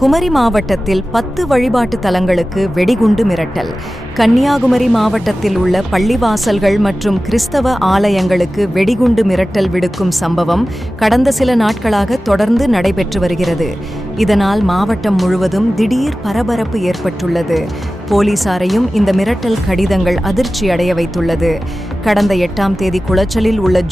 குமரி மாவட்டத்தில் பத்து வழிபாட்டு தலங்களுக்கு வெடிகுண்டு மிரட்டல். கன்னியாகுமரி மாவட்டத்தில் உள்ள பள்ளிவாசல்கள் மற்றும் கிறிஸ்தவ ஆலயங்களுக்கு வெடிகுண்டு மிரட்டல் விடுக்கும் சம்பவம் கடந்த சில நாட்களாக தொடர்ந்து நடைபெற்று வருகிறது. இதனால் மாவட்டம் முழுவதும் திடீர் பரபரப்பு ஏற்பட்டுள்ளது. போலீசாரையும் இந்த மிரட்டல் கடிதங்கள் அதிர்ச்சியடைய வைத்துள்ளது. கடந்த எட்டாம் தேதி குளச்சலில் உள்ள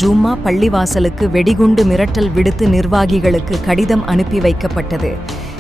ஜூம்மா பள்ளிவாசலுக்கு வெடிகுண்டு மிரட்டல் விடுத்து நிர்வாகிகளுக்கு கடிதம் அனுப்பி வைக்கப்பட்டது.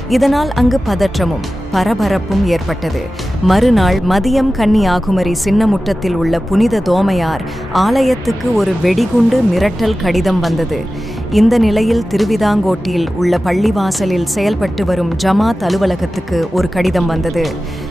இதனால் அங்கு பதற்றமும் பரபரப்பும் ஏற்பட்டது. மறுநாள் மதியம் கன்னியாகுமரி சின்னமுட்டத்தில் உள்ள புனித தோமையார் ஆலயத்துக்கு ஒரு வெடிகுண்டு மிரட்டல் கடிதம் வந்தது. இந்த நிலையில் திருவிதாங்கோட்டில் உள்ள பள்ளிவாசலில் செயல்பட்டு வரும் ஜமாத் அலுவலகத்துக்கு ஒரு கடிதம் வந்தது.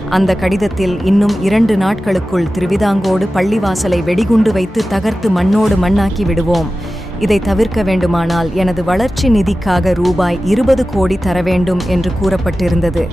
அந்த கடிதத்தில் இன்னும் இரண்டு நாட்களுக்குள் திருவிதாங்கோடு பள்ளிவாசலை வெடிகுண்டு வைத்து தகர்த்து மண்ணோடு மண்ணாக்கி விடுவோம். இதை தவிர்க்க வேண்டுமானால் எனது வளர்ச்சி நிதிக்காக ரூபாய் இருபது கோடி தர வேண்டும் என்று கூறப்பட்டிருந்தது.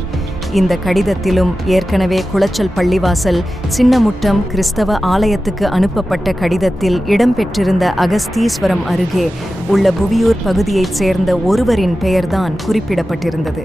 இந்த கடிதத்திலும் ஏற்கனவே குளச்சல் பள்ளிவாசல் சின்னமுட்டம் கிறிஸ்தவ ஆலயத்துக்கு அனுப்பப்பட்ட கடிதத்தில் இடம்பெற்றிருந்த அகஸ்தீஸ்வரம் அருகே உள்ள புவியூர் பகுதியைச் சேர்ந்த ஒருவரின் பெயர்தான் குறிப்பிடப்பட்டிருந்தது.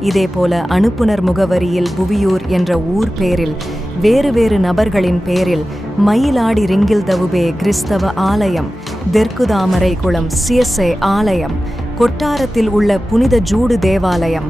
இதேபோல அனுப்புனர் முகவரியில் புவியூர் என்ற ஊர் பெயரில் வேறு வேறு நபர்களின் பெயரில் மயிலாடி ரிங்கில் தவுபே கிறிஸ்தவ ஆலயம் தெற்குதாமரை குளம் சிஎஸ்ஐ ஆலயம் கொட்டாரத்தில் உள்ள புனித ஜூடு தேவாலயம்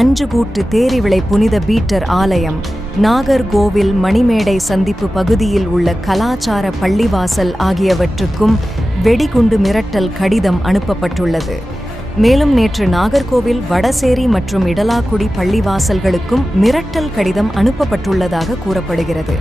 அஞ்சுகூட்டு தேரிவிளை புனித பீட்டர் ஆலயம் நாகர்கோவில் மணிமேடை சந்திப்பு பகுதியில் உள்ள கலாச்சார பள்ளிவாசல் ஆகியவற்றுக்கும் வெடிகுண்டு மிரட்டல் கடிதம் அனுப்பப்பட்டுள்ளது. மேலும் நேற்று நாகர்கோவில் வடசேரி மற்றும் இடலாக்குடி பள்ளிவாசல்களுக்கும் மிரட்டல் கடிதம் அனுப்பப்பட்டுள்ளதாக கூறப்படுகிறது.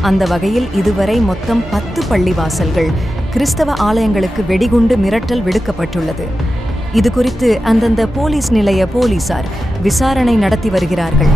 அந்த வகையில் இதுவரை மொத்தம் பத்து பள்ளிவாசல்கள் கிறிஸ்தவ ஆலயங்களுக்கு வெடிகுண்டு மிரட்டல் விடுக்கப்பட்டுள்ளது. இது குறித்து அந்தந்த போலீஸ் நிலைய போலீசார் விசாரணை நடத்தி வருகிறார்கள்.